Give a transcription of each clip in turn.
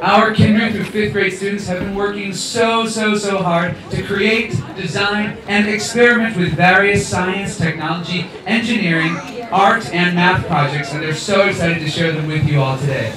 Our kinder through fifth grade students have been working so, so, so hard to create, design, and experiment with various science, technology, engineering, art, and math projects, and they're so excited to share them with you all today.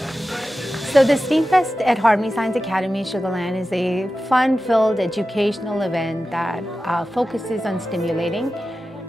So the STEAM Fest at Harmony Science Academy Sugar Land is a fun-filled educational event that uh, focuses on stimulating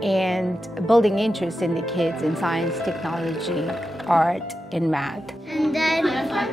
and building interest in the kids in science, technology, art, and math. And then I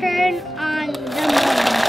turn on the moon.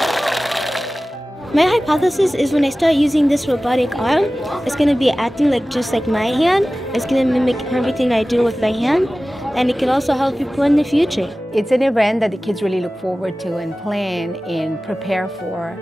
My hypothesis is when I start using this robotic arm, it's going to be acting like just like my hand. It's going to mimic everything I do with my hand and it can also help people in the future. It's an event that the kids really look forward to and plan and prepare for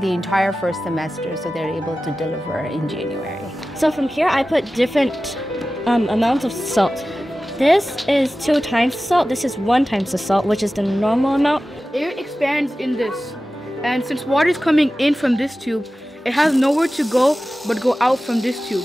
the entire first semester so they're able to deliver in January. So from here I put different um, amounts of salt. This is two times the salt, this is one times the salt, which is the normal amount. Air expands in this, and since water is coming in from this tube, it has nowhere to go but go out from this tube.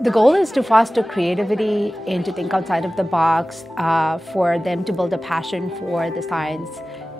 The goal is to foster creativity and to think outside of the box uh, for them to build a passion for the science,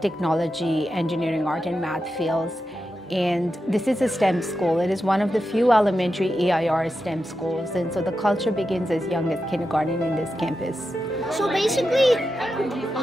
technology, engineering, art, and math fields. And this is a STEM school. It is one of the few elementary EIR STEM schools. And so the culture begins as young as kindergarten in this campus. So basically,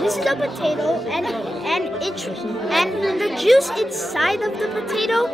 this is a potato, and and it and the juice inside of the potato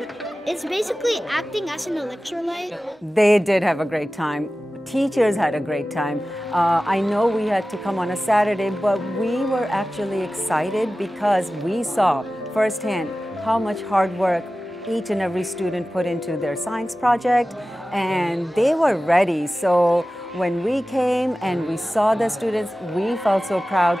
is basically acting as an electrolyte. They did have a great time. Teachers had a great time. Uh, I know we had to come on a Saturday, but we were actually excited because we saw firsthand how much hard work each and every student put into their science project, and they were ready. So when we came and we saw the students, we felt so proud,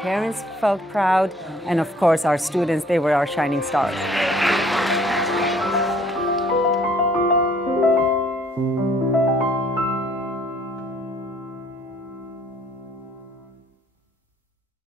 parents felt proud, and of course our students, they were our shining stars.